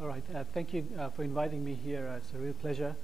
All right, uh, thank you uh, for inviting me here. Uh, it's a real pleasure.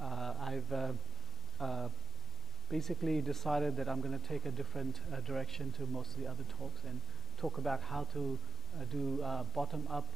Uh, I've uh, uh, basically decided that I'm going to take a different direction to most of the other talks and talk about how to do bottom-up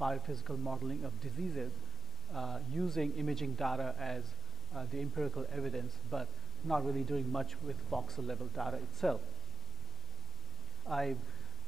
biophysical modeling of diseases using imaging data as the empirical evidence, but not really doing much with voxel level data itself. I,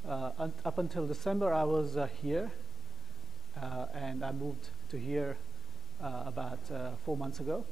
up until December, I was here and I moved to here uh, about uh, four months ago.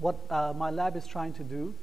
what my lab is trying to do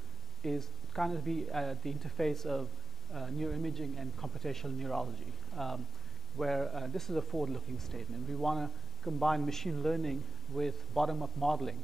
is kind of be at the interface of neuroimaging and computational neurology, um, where this is a forward-looking statement. We want to combine machine learning with bottom-up modeling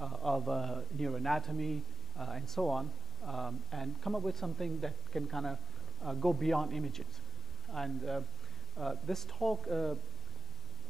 uh, of uh, neuroanatomy uh, and so on, um, and come up with something that can kind of go beyond images. And uh, this talk uh,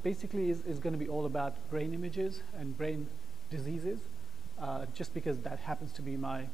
basically is, is going to be all about brain images and brain diseases, uh, just because that happens to be my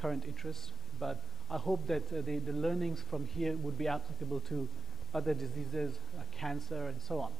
current interest. But I hope that uh, the, the learnings from here would be applicable to other diseases, uh, cancer, and so on.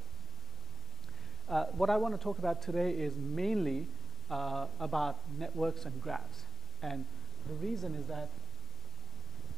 What I want to talk about today is mainly about networks and graphs. And the reason is that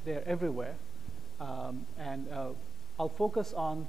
they're everywhere. Um, and I'll focus on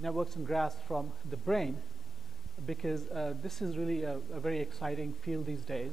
networks and graphs from the brain because uh, this is really a, a, very exciting field these days,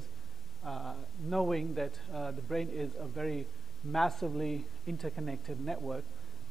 uh, knowing that uh, the brain is a very massively interconnected network.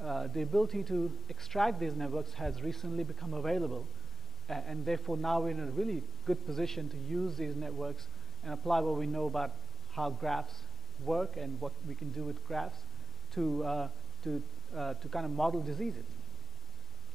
Uh, the ability to extract these networks has recently become available, and therefore now we're in a really good position to use these networks and apply what we know about how graphs work and what we can do with graphs to, uh, to uh, to kind of model diseases.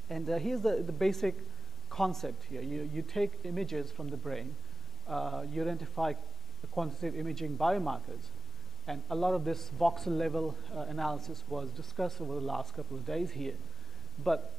And uh, here's the, the basic concept here. You, you take images from the brain, uh, you identify quantitative imaging biomarkers, and a lot of this voxel level uh, analysis was discussed over the last couple of days here. But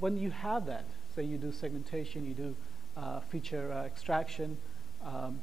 when you have that, say you do segmentation, you do uh, feature uh, extraction, um,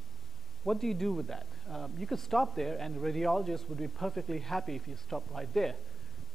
what do you do with that? Um, you could stop there, and the radiologist would be perfectly happy if you stop right there.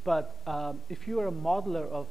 But um, if you are a modeler of,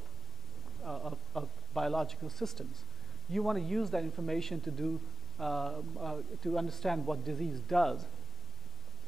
uh, of, of, biological systems, you want to use that information to do uh, uh, to understand what disease does.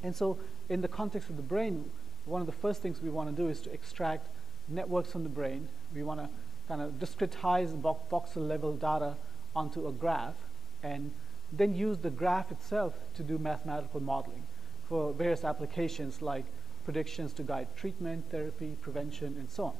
And so, in the context of the brain, one of the first things we want to do is to extract networks from the brain. We want to kind of discretize voxel level data onto a graph and then use the graph itself to do mathematical modeling for various applications like predictions to guide treatment, therapy, prevention, and so on.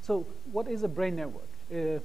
So what is a brain network? Uh,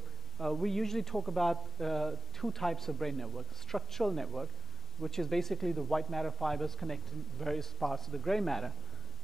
uh, we usually talk about uh, two types of brain network. Structural network, which is basically the white matter fibers connecting various parts of the gray matter,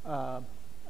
uh,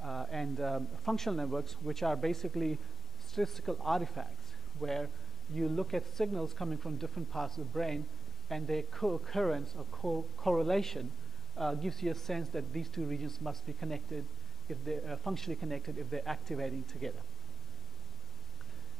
uh, and um, functional networks, which are basically statistical artifacts, where you look at signals coming from different parts of the brain and their co-occurrence or co-correlation uh, gives you a sense that these two regions must be connected if they're uh, functionally connected if they're activating together.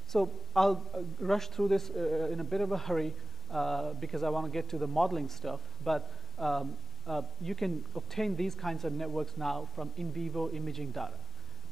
So I'll uh, rush through this uh, in a bit of a hurry uh, because I want to get to the modeling stuff, but um, uh, you can obtain these kinds of networks now from in vivo imaging data.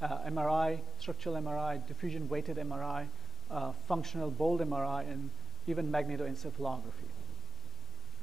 MRI, structural MRI, diffusion weighted MRI, functional bold MRI, and even magnetoencephalography.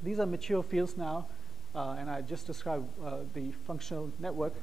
These are mature fields now, uh, and I just described uh, the functional network.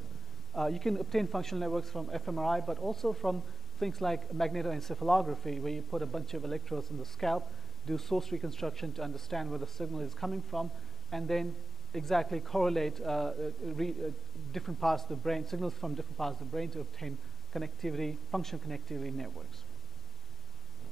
Uh, you can obtain functional networks from fMRI, but also from things like magnetoencephalography, where you put a bunch of electrodes in the scalp, do source reconstruction to understand where the signal is coming from, and then exactly correlate uh, uh, re, uh, different parts of the brain, signals from different parts of the brain to obtain connectivity, function connectivity networks.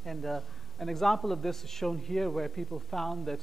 And an example of this is shown here where people found that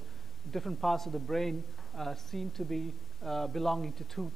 different parts of the brain uh, seem to be uh, belonging to two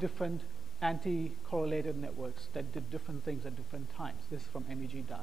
different anti-correlated networks that did different things at different times. This is from MEG data.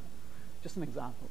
Just an example.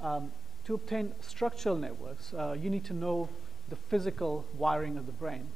Um, to obtain structural networks, uh, you need to know the physical wiring of the brain.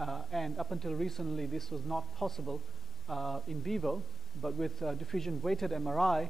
Uh, and up until recently, this was not possible uh, in vivo, but with diffusion-weighted MRI,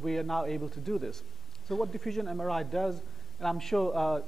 we are now able to do this. So what diffusion MRI does and I'm sure uh,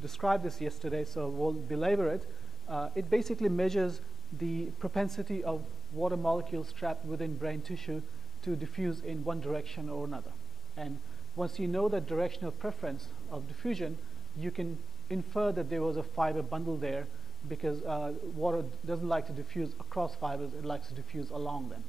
described this yesterday, so we'll belabor it. Uh, it basically measures the propensity of water molecules trapped within brain tissue to diffuse in one direction or another. And once you know the directional preference of diffusion, you can infer that there was a fiber bundle there because uh, water doesn't like to diffuse across fibers, it likes to diffuse along them.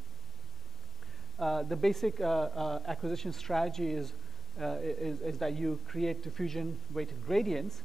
Uh, the basic uh, uh acquisition strategy is, is, is, that you create diffusion weighted gradients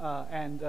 uh, and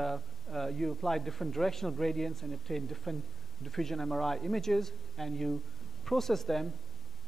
you apply different directional gradients and obtain different diffusion MRI images and you process them.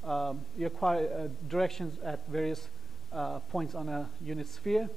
Um, you acquire directions at various points on a unit sphere.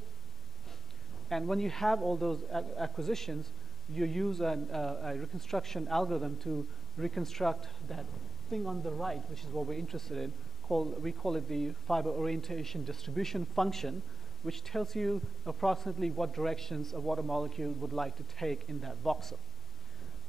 And when you have all those acquisitions, you use an, uh, a reconstruction algorithm to reconstruct that thing on the right, which is what we're interested in. Called, we call it the fiber orientation distribution function, which tells you approximately what directions a water molecule would like to take in that voxel.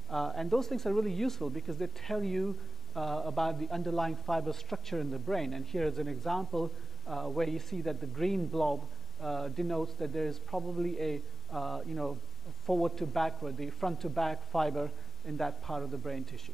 Uh, and those things are really useful because they tell you uh, about the underlying fiber structure in the brain. And here is an example uh, where you see that the green blob uh, denotes that there is probably a, uh, you know, forward to backward, the front to back fiber in that part of the brain tissue.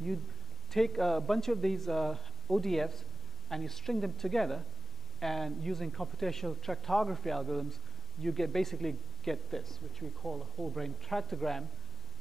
You take a bunch of these uh, ODFs and you string them together and using computational tractography algorithms, you get basically get this, which we call a whole brain tractogram.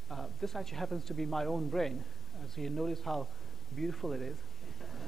Uh, this actually happens to be my own brain, uh, so you notice how beautiful it is.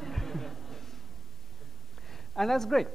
and that's great,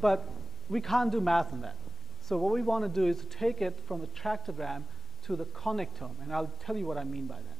but we can't do math on that. So what we want to do is to take it from the tractogram to the connectome, and I'll tell you what I mean by that.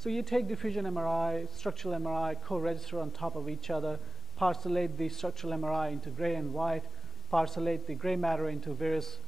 So you take diffusion MRI, structural MRI, co-register on top of each other, parcellate the structural MRI into gray and white, parcellate the gray matter into various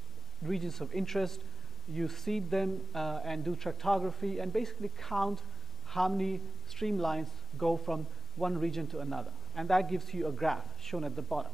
regions of interest, you seed them uh, and do tractography and basically count how many streamlines go from one region to another. And that gives you a graph shown at the bottom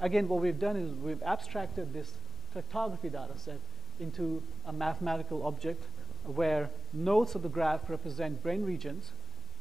again, what we've done is we've abstracted this tractography data set into a mathematical object where nodes of the graph represent brain regions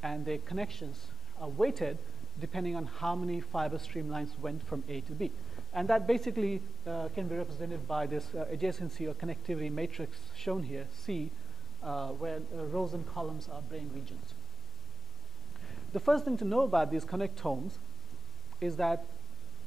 and their connections are weighted depending on how many fiber streamlines went from A to B. And that basically uh, can be represented by this uh, adjacency or connectivity matrix shown here, C, uh, where uh, rows and columns are brain regions. The first thing to know about these connectomes is that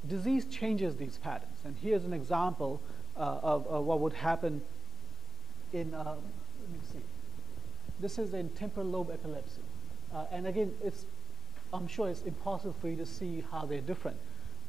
disease changes these patterns. And here's an example uh, of, of, what would happen in, This is in temporal lobe epilepsy. Uh, and again, it's, I'm sure it's impossible for you to see how they're different.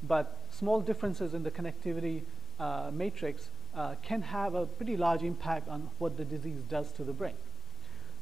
But small differences in the connectivity uh, matrix uh, can have a pretty large impact on what the disease does to the brain.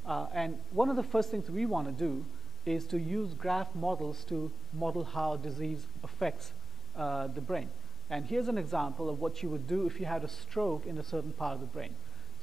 Uh, and one of the first things we want to do is to use graph models to model how disease affects uh, the brain. And here's an example of what you would do if you had a stroke in a certain part of the brain.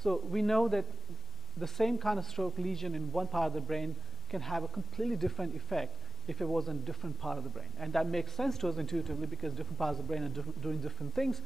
So we know that the same kind of stroke lesion in one part of the brain can have a completely different effect if it was in a different part of the brain. And that makes sense to us intuitively because different parts of the brain are diff doing different things.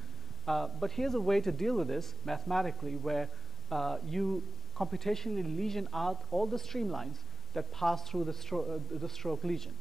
Uh, but here's a way to deal with this mathematically where uh, you computationally lesion out all the streamlines that pass through the, stro uh, the stroke lesion.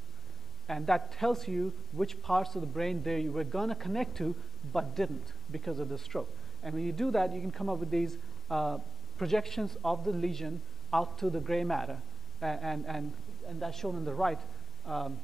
And that tells you which parts of the brain there you were going to connect to but didn't because of the stroke. And when you do that, you can come up with these uh, projections of the lesion out to the gray matter. And, and, and that's shown on the right. Um,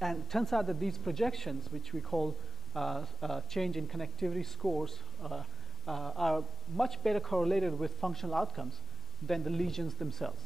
and it turns out that these projections, which we call uh, uh, change in connectivity scores, uh, uh, are much better correlated with functional outcomes than the lesions themselves.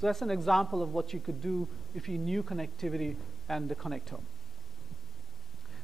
So that's an example of what you could do if you knew connectivity and the connectome.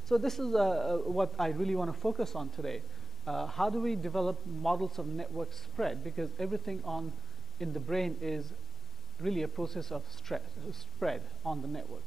So this is uh, uh, what I really want to focus on today. Uh, how do we develop models of network spread? Because everything on in the brain is really a process of spread on the network.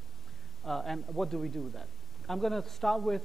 Uh, and what do we do with that? I'm going to start with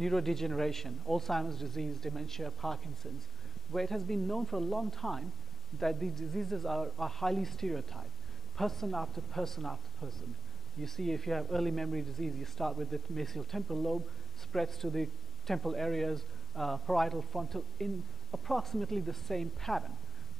neurodegeneration, Alzheimer's disease, dementia, Parkinson's, where it has been known for a long time that these diseases are, are highly stereotyped person after person after person. You see, if you have early memory disease, you start with the mesial temporal lobe, spreads to the temporal areas, uh, parietal frontal, in approximately the same pattern.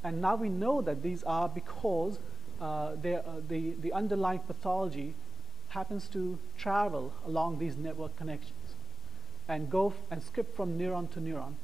And now we know that these are because uh, uh, the, the underlying pathology happens to travel along these network connections and go and skip from neuron to neuron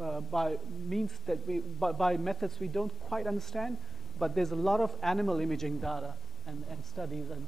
uh, by means that we, by, by methods we don't quite understand, but there's a lot of animal imaging data and, and studies. And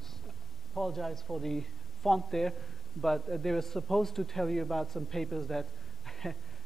apologize for the font there, but uh, they were supposed to tell you about some papers that,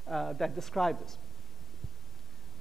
that describe this.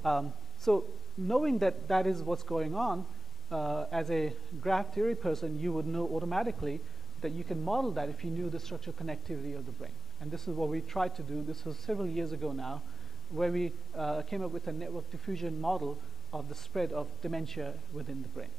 Um, so knowing that that is what's going on, uh, as a graph theory person, you would know automatically that you can model that if you knew the structural connectivity of the brain. And this is what we tried to do. This was several years ago now, where we uh, came up with a network diffusion model of the spread of dementia within the brain.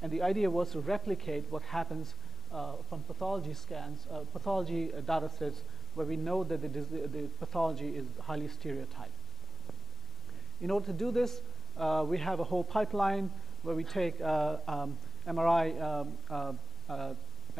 And the idea was to replicate what happens uh, from pathology scans, uh, pathology uh, data sets, where we know that the, the pathology is highly stereotyped. In order to do this, uh, we have a whole pipeline where we take uh, um, MRI, um, uh,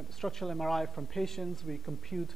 structural MRI from patients, we compute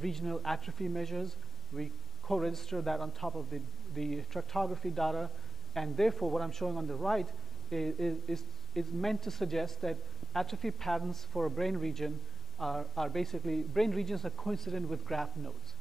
regional atrophy measures, we co-register that on top of the, the tractography data, and therefore what I'm showing on the right is, is, is meant to suggest that atrophy patterns for a brain region are, are basically, brain regions are coincident with graph nodes.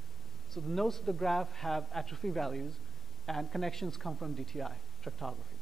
So the nodes of the graph have atrophy values, and connections come from DTI, tractography.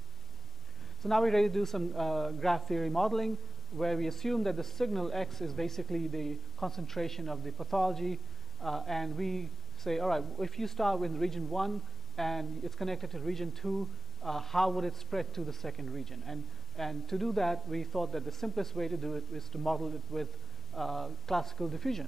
So now we're ready to do some uh, graph theory modeling, where we assume that the signal X is basically the concentration of the pathology, uh, and we say, all right, if you start with region 1 and it's connected to region 2, uh, how would it spread to the second region? And, and to do that, we thought that the simplest way to do it is to model it with uh, classical diffusion,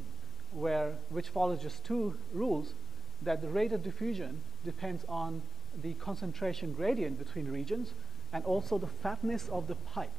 where, which follows just two rules, that the rate of diffusion depends on the concentration gradient between regions and also the fatness of the pipe,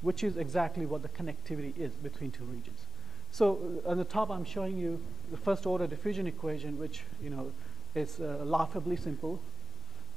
which is exactly what the connectivity is between two regions. So uh, on the top, I'm showing you the first order diffusion equation, which you know is uh, laughably simple.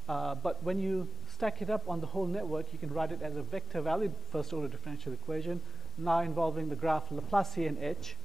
Uh, but when you stack it up on the whole network, you can write it as a vector valued first order differential equation, now involving the graph Laplacian H.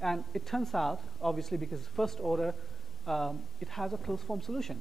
And it turns out, obviously, because it's first order, um, it has a closed form solution.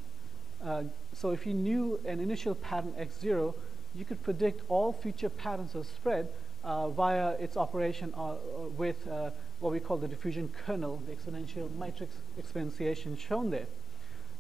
Uh, so if you knew an initial pattern x0, you could predict all future patterns of spread uh, via its operation uh, with uh, what we call the diffusion kernel, the exponential matrix exponentiation shown there.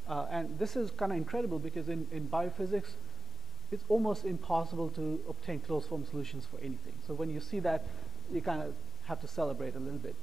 Uh, and this is kind of incredible because in, in biophysics, it's almost impossible to obtain closed form solutions for anything. So when you see that, you kind of have to celebrate a little bit.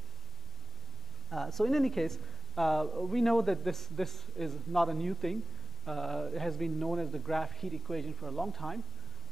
Uh, so in any case, uh, we know that this, this is not a new thing. Uh, it has been known as the graph heat equation for a long time.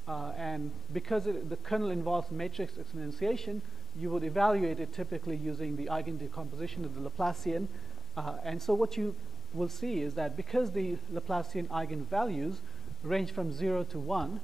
Uh, and because it, the kernel involves matrix exponentiation, you would evaluate it typically using the eigen decomposition of the Laplacian. Uh, and so what you will see is that because the Laplacian eigenvalues range from 0 to 1,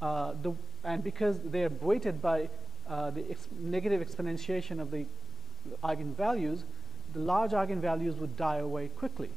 uh, the, and because they're weighted by uh, the ex negative exponentiation of the eigenvalues, the large eigenvalues would die away quickly,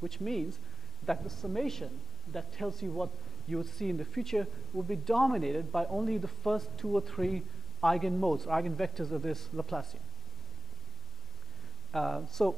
which means that the summation that tells you what you would see in the future will be dominated by only the first two or three eigenmodes, or eigenvectors of this Laplacian. Uh, so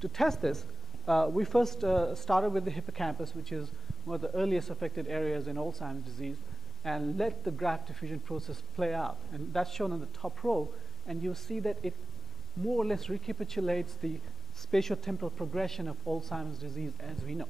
to test this, uh, we first uh, started with the hippocampus, which is one of the earliest affected areas in Alzheimer's disease, and let the graph diffusion process play out. And that's shown on the top row, and you'll see that it more or less recapitulates the spatiotemporal progression of Alzheimer's disease as we know.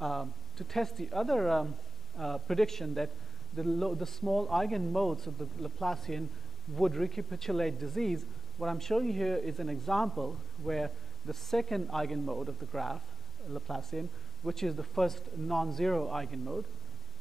Um, to test the other um, uh, prediction that the, the small eigenmodes of the Laplacian would recapitulate disease, what I'm showing you here is an example where the second eigenmode of the graph, Laplacian, which is the first non-zero eigenmode,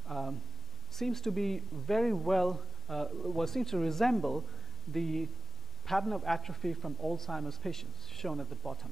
um, seems to be very well, uh, well, seems to resemble the pattern of atrophy from Alzheimer's patients shown at the bottom.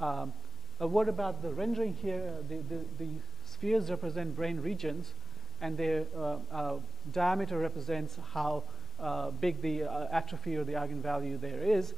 Um, a word about the rendering here, the, the, the spheres represent brain regions, and their uh, uh, diameter represents how uh, big the uh, atrophy or the eigenvalue there is,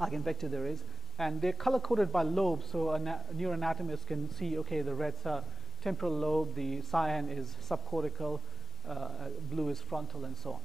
eigenvector there is. And they're color-coded by lobe, so a neuroanatomist can see, okay, the red's are temporal lobe, the cyan is subcortical, uh, blue is frontal, and so on.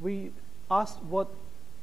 We asked what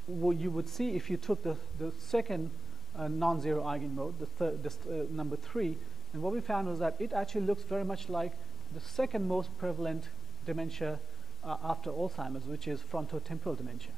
you would see if you took the, the second uh, non-zero eigenmode, the, third, this, uh, number three, and what we found was that it actually looks very much like the second most prevalent dementia uh, after Alzheimer's, which is frontotemporal dementia.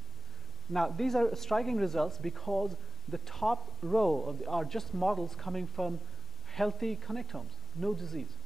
Now, these are striking results because the top row of the, are just models coming from healthy connectomes, no disease.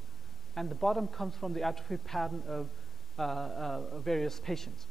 And the bottom comes from the atrophy pattern of uh, uh, various patients.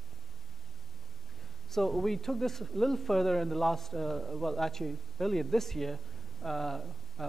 So we took this a little further in the last, uh, well, actually earlier this year,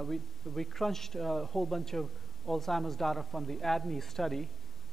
we, we crunched a whole bunch of Alzheimer's data from the ADNI study,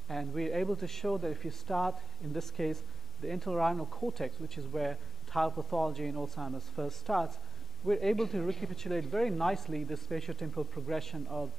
and we are able to show that if you start, in this case, the entorhinal cortex, which is where tau pathology in Alzheimer's first starts, we're able to recapitulate very nicely the spatiotemporal progression of,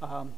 um,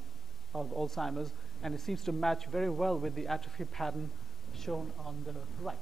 of Alzheimer's, and it seems to match very well with the atrophy pattern shown on the right.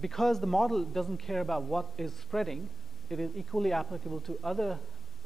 Because the model doesn't care about what is spreading, it is equally applicable to other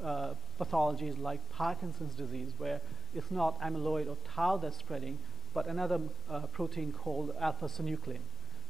uh, pathologies like Parkinson's disease, where it's not amyloid or tau that's spreading, but another uh, protein called alpha-synuclein.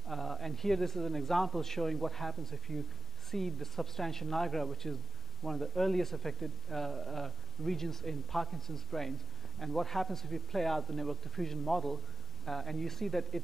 Uh, and here this is an example showing what happens if you see the substantia nigra, which is one of the earliest affected uh, uh, regions in Parkinson's brains. And what happens if you play out the network diffusion model, and you see that it,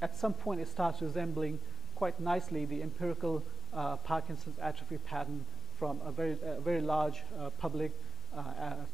at some point it starts resembling quite nicely the empirical Parkinson's atrophy pattern from a very, very large uh, public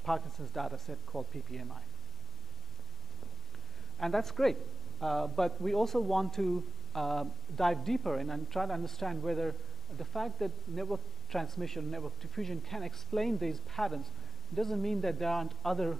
Parkinson's data set called PPMI. And that's great. but we also want to uh, dive deeper and try to understand whether the fact that network transmission, network diffusion can explain these patterns doesn't mean that there aren't other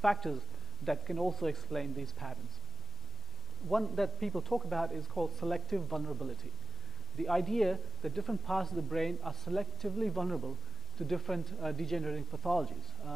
factors that can also explain these patterns. One that people talk about is called selective vulnerability. The idea that different parts of the brain are selectively vulnerable to different uh, degenerating pathologies, uh,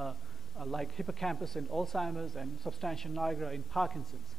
uh, like hippocampus in Alzheimer's and substantia nigra in Parkinson's.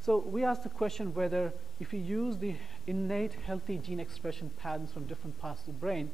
So we asked the question whether if you use the innate healthy gene expression patterns from different parts of the brain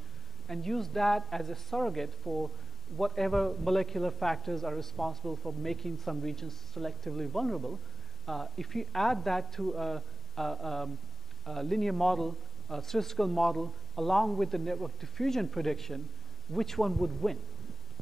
and use that as a surrogate for whatever molecular factors are responsible for making some regions selectively vulnerable, uh, if you add that to a, a, um, a, linear model, a statistical model, along with the network diffusion prediction, which one would win?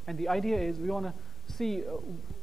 And the idea is we want to see uh,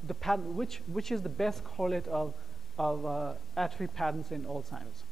the pattern, which, which is the best correlate of of uh, atrophy patterns in Alzheimer's.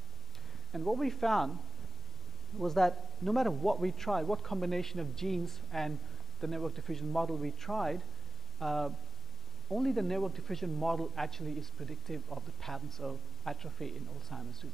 And what we found was that no matter what we tried, what combination of genes and the network diffusion model we tried, uh, only the network diffusion model actually is predictive of the patterns of atrophy in Alzheimer's disease.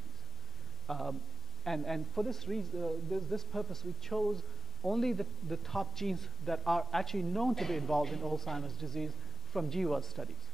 Um, and, and for this reason, uh, this, this, purpose, we chose only the, the top genes that are actually known to be involved in Alzheimer's disease from GWAS studies.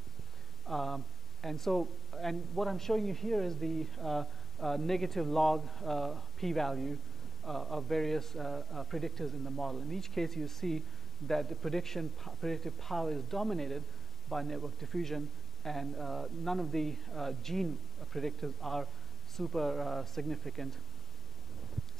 Um, and so, and what I'm showing you here is the uh, uh, negative log uh, p-value uh, of various uh, uh, predictors in the model. In each case, you see that the prediction predictive power is dominated by network diffusion, and none of the gene predictors are super significant.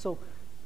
So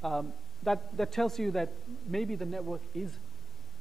um, that, that tells you that maybe the network is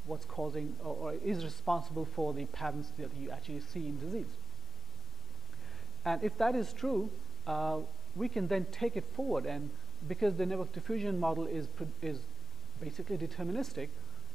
what's causing or, or is responsible for the patterns that you actually see in disease. And if that is true, uh, we can then take it forward. And because the network diffusion model is, is basically deterministic,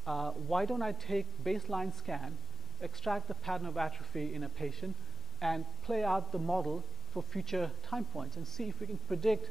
uh, why don't I take baseline scan, extract the pattern of atrophy in a patient, and play out the model for future time points and see if we can predict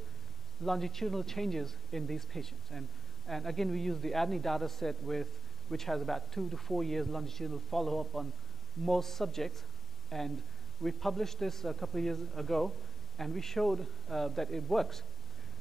longitudinal changes in these patients. And, and again, we use the ADNI data set with, which has about two to four years longitudinal follow-up on most subjects. And we published this a couple of years ago, and we showed uh, that it works.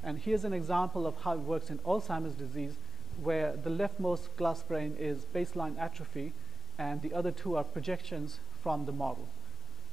And here's an example of how it works in Alzheimer's disease, where the leftmost glass brain is baseline atrophy, and the other two are projections from the model,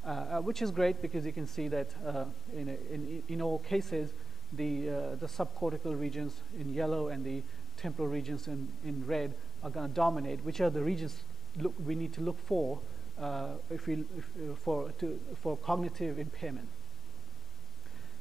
uh, uh, which is great because you can see that uh, in, in, in, all cases, the, uh, the subcortical regions in yellow and the temporal regions in, in red are going to dominate, which are the regions look, we need to look for uh, if we, if, uh, for, to, for cognitive impairment.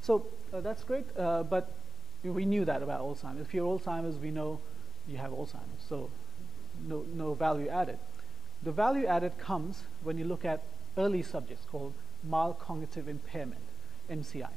So uh, that's great, but we knew that about Alzheimer's. If you're Alzheimer's, we know you have Alzheimer's, so no, no value added. The value added comes when you look at early subjects called mild cognitive impairment, MCI.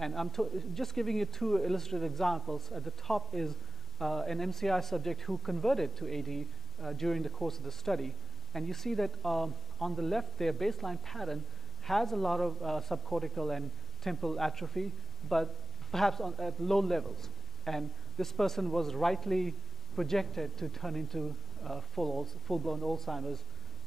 And I'm just giving you two illustrative examples. At the top is uh, an MCI subject who converted to AD uh, during the course of the study. And you see that um, on the left, their baseline pattern has a lot of uh, subcortical and temporal atrophy, but perhaps on, at low levels. And this person was rightly projected to turn into uh, full, full-blown Alzheimer's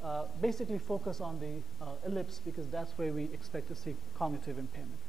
uh, basically focus on the uh, ellipse because that's where we expect to see cognitive impairment.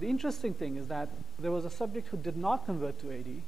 The interesting thing is that there was a subject who did not convert to AD,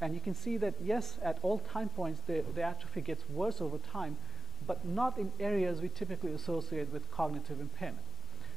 and you can see that, yes, at all time points, the, the atrophy gets worse over time, but not in areas we typically associate with cognitive impairment.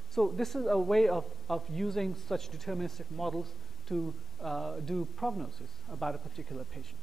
So this is a way of, of using such deterministic models to uh, do prognosis about a particular patient.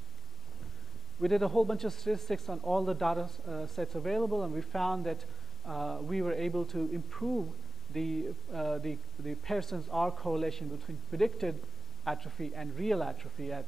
We did a whole bunch of statistics on all the data uh, sets available, and we found that uh, we were able to improve the, uh, the, the correlation between predicted atrophy and real atrophy at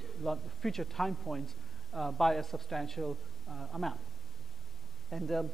future time points uh, by a substantial uh, amount. And um,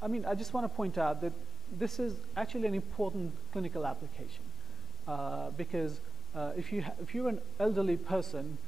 I mean, I just want to point out that this is actually an important clinical application uh, because if, you if you're an elderly person,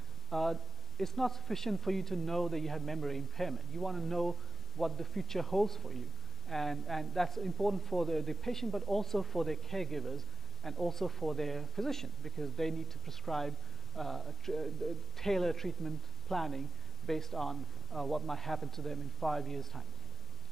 it's not sufficient for you to know that you have memory impairment. You want to know what the future holds for you. And, and that's important for the, the patient, but also for their caregivers and also for their physician because they need to prescribe uh, tr tailor treatment planning based on uh, what might happen to them in five years' time.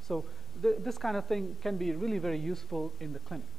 So th this kind of thing can be really very useful in the clinic.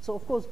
So of course,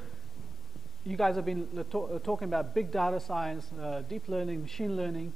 you guys have been uh, uh, talking about big data science, uh, deep learning, machine learning.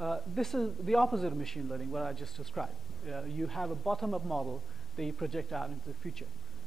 Uh, this is the opposite of machine learning, what I just described. Uh, you have a bottom-up model project out into the future.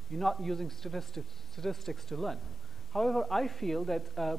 You're not using statistics, statistics to learn. However, I feel that uh,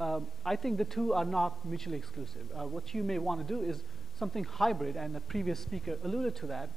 um, I think the two are not mutually exclusive. what you may want to do is something hybrid, and the previous speaker alluded to that.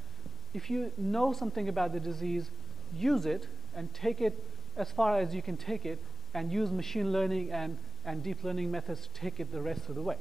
If you know something about the disease, use it and take it as far as you can take it and use machine learning and, and deep learning methods to take it the rest of the way.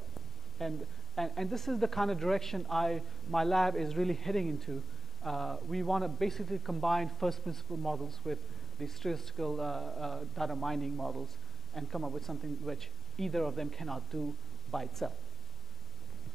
And, and, and this is the kind of direction I, my lab is really heading into. Uh, we want to basically combine first principle models with the statistical uh, uh, data mining models and come up with something which either of them cannot do by itself.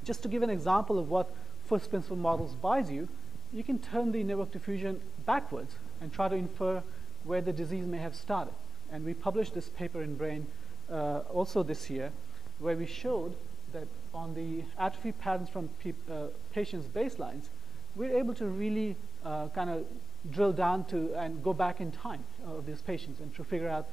Just to give an example of what first principle models buys you, you can turn the network diffusion backwards and try to infer where the disease may have started. And we published this paper in Brain uh, also this year, where we showed that on the atrophy patterns from uh, patients' baselines, we're able to really uh, kind of drill down to and go back in time of these patients and to figure out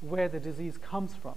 where the disease comes from.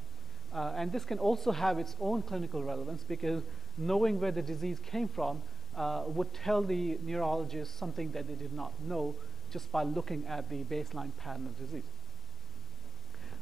Uh, and this can also have its own clinical relevance because knowing where the disease came from uh, would tell the neurologist something that they did not know just by looking at the baseline pattern of disease.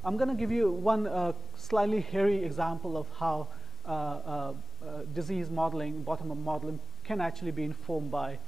I'm going to give you one uh, slightly hairy example of how uh, uh, disease modeling, bottom-up modeling, can actually be informed by,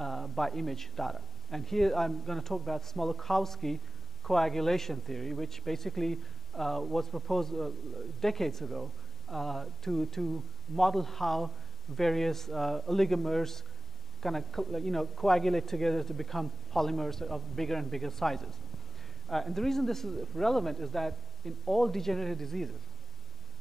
uh, by image data. And here I'm going to talk about Smoluchowski coagulation theory, which basically uh, was proposed uh, decades ago to, to model how various oligomers kind of you know, coagulate together to become polymers of bigger and bigger sizes. Uh, and the reason this is relevant is that in all degenerative diseases,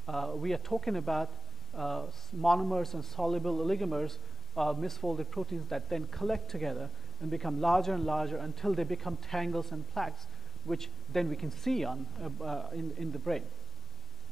uh, we are talking about uh, monomers and soluble oligomers of misfolded proteins that then collect together and become larger and larger until they become tangles and plaques, which then we can see on, uh, uh, in, in the brain.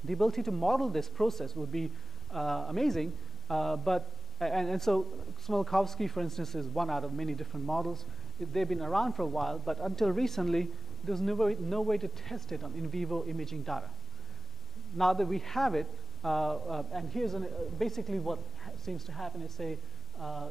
The ability to model this process would be uh, amazing, but and, and so Smoluchowski, for instance, is one out of many different models. They've been around for a while, but until recently, there's no way, no way to test it on in vivo imaging data. Now that we have it, uh, uh, and here's an, uh, basically what seems to happen is say uh,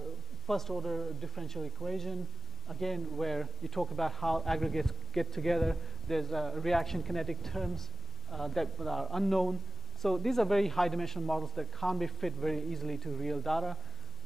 first order differential equation, again, where you talk about how aggregates get together. There's uh, reaction kinetic terms uh, that are unknown. So these are very high dimensional models that can't be fit very easily to real data.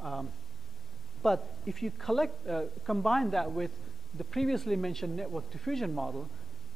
Um, but if you collect, combine that with the previously mentioned network diffusion model,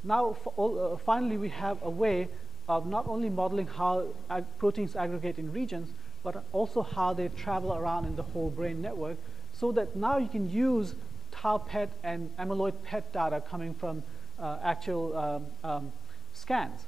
now all, uh, finally we have a way of not only modeling how ag proteins aggregate in regions, but also how they travel around in the whole brain network so that now you can use tau PET and amyloid PET data coming from uh, actual um, um, scans.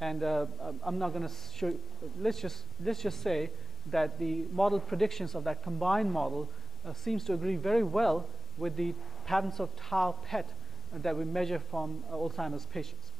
And uh, um, I'm not going to show, let's just, let's just say that the model predictions of that combined model uh, seems to agree very well with the patterns of tau PET that we measure from uh, Alzheimer's patients.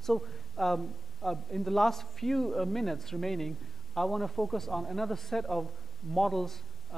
So um, uh, in the last few uh, minutes remaining, I want to focus on another set of models uh,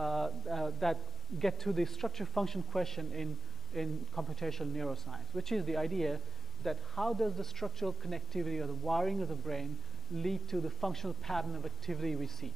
uh, that get to the structure function question in, in computational neuroscience, which is the idea that how does the structural connectivity or the wiring of the brain lead to the functional pattern of activity we see?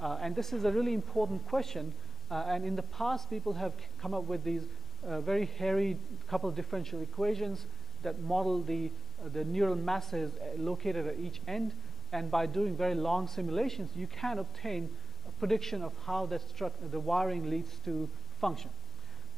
Uh, and this is a really important question. Uh, and in the past, people have come up with these uh, very hairy couple of differential equations that model the, uh, the neural masses located at each end. And by doing very long simulations, you can obtain a prediction of how that the wiring leads to function.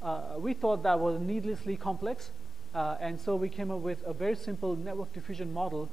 Uh, we thought that was needlessly complex. and so we came up with a very simple network diffusion model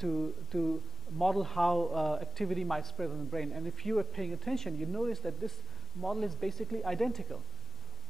to, to model how uh, activity might spread in the brain. And if you are paying attention, you notice that this model is basically identical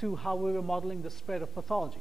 to how we were modeling the spread of pathology.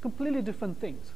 Completely different things.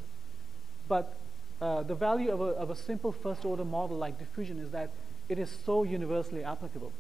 But uh, the value of a, of a simple first order model like diffusion is that it is so universally applicable.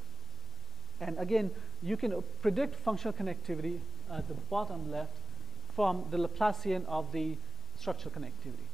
And again, you can predict functional connectivity at the bottom left from the Laplacian of the structural connectivity.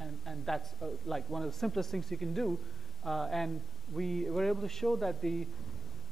And, and that's uh, like one of the simplest things you can do uh, and we were able to show that the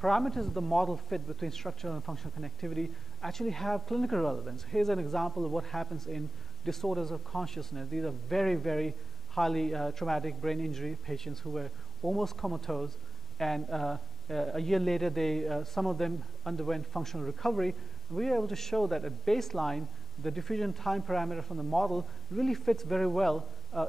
parameters of the model fit between structural and functional connectivity actually have clinical relevance. Here's an example of what happens in disorders of consciousness. These are very, very highly uh, traumatic brain injury patients who were almost comatose, and uh, uh, a year later, they, uh, some of them underwent functional recovery. We were able to show that at baseline, the diffusion time parameter from the model really fits very well, uh,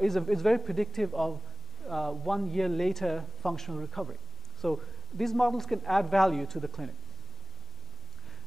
is, a, is very predictive of one year later functional recovery. So these models can add value to the clinic.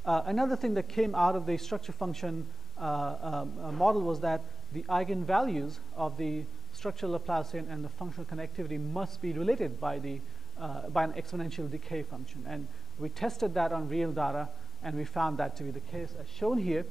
Uh, another thing that came out of the structure function uh, um, uh, model was that the eigenvalues of the structural Laplacian and the functional connectivity must be related by, the, uh, by an exponential decay function. And we tested that on real data, and we found that to be the case as shown here.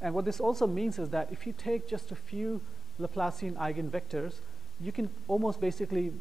And what this also means is that if you take just a few Laplacian eigenvectors you can almost basically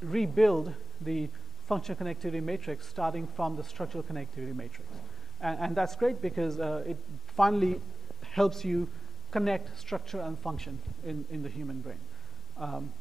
rebuild the functional connectivity matrix starting from the structural connectivity matrix. And, and that's great because uh, it finally helps you connect structure and function in, in the human brain. Um,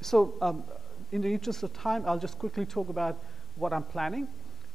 so um, in the interest of time, I'll just quickly talk about what I'm planning.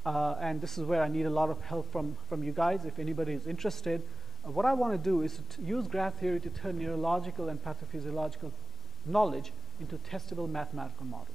Uh, and this is where I need a lot of help from, from you guys if anybody is interested. Uh, what I want to do is to use graph theory to turn neurological and pathophysiological knowledge into testable mathematical models.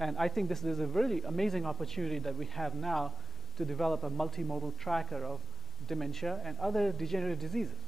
And I think this is a really amazing opportunity that we have now to develop a multimodal tracker of dementia and other degenerative diseases.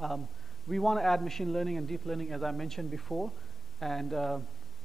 Um, we want to add machine learning and deep learning, as I mentioned before, and uh,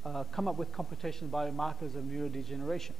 uh, come up with computational biomarkers of neurodegeneration.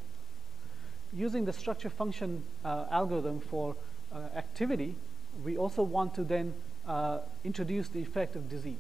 Using the structure function uh, algorithm for uh, activity, we also want to then uh, introduce the effect of disease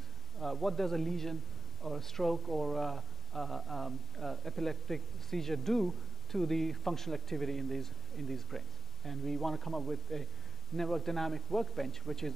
what does a lesion or a stroke or um, epileptic seizure do to the functional activity in these, in these brains. And we want to come up with a network dynamic workbench, which is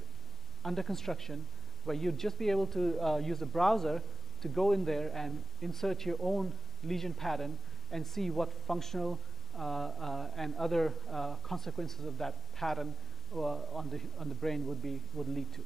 under construction, where you'd just be able to uh, use a browser to go in there and insert your own lesion pattern and see what functional uh, uh, and other uh, consequences of that pattern uh, on, the, on the brain would, be, would lead to.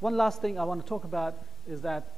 One last thing I want to talk about is that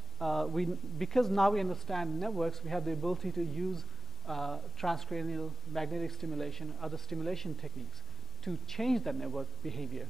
we, because now we understand networks, we have the ability to use uh, transcranial magnetic stimulation, other stimulation techniques to change that network behavior.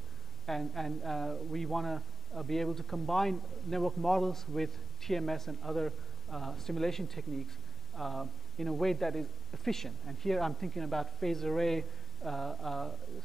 And, and uh, we want to uh, be able to combine network models with TMS and other uh, stimulation techniques uh, in a way that is efficient. And here I'm thinking about phase array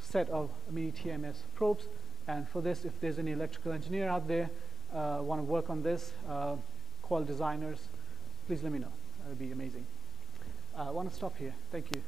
set of mini TMS probes and for this, if there's any electrical engineer out there uh, want to work on this, uh, coil designers, please let me know. That would be amazing. Uh, I want to stop here. Thank you.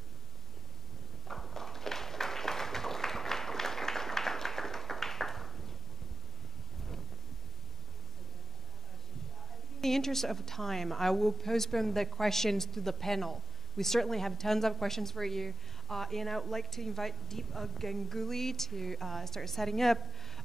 In the interest of time, I will postpone the questions to the panel. We certainly have tons of questions for you. Uh, and I would like to invite Deep Ganguli to uh, start setting up.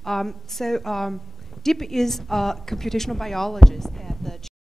Um, so um, Deep is a computational biologist at the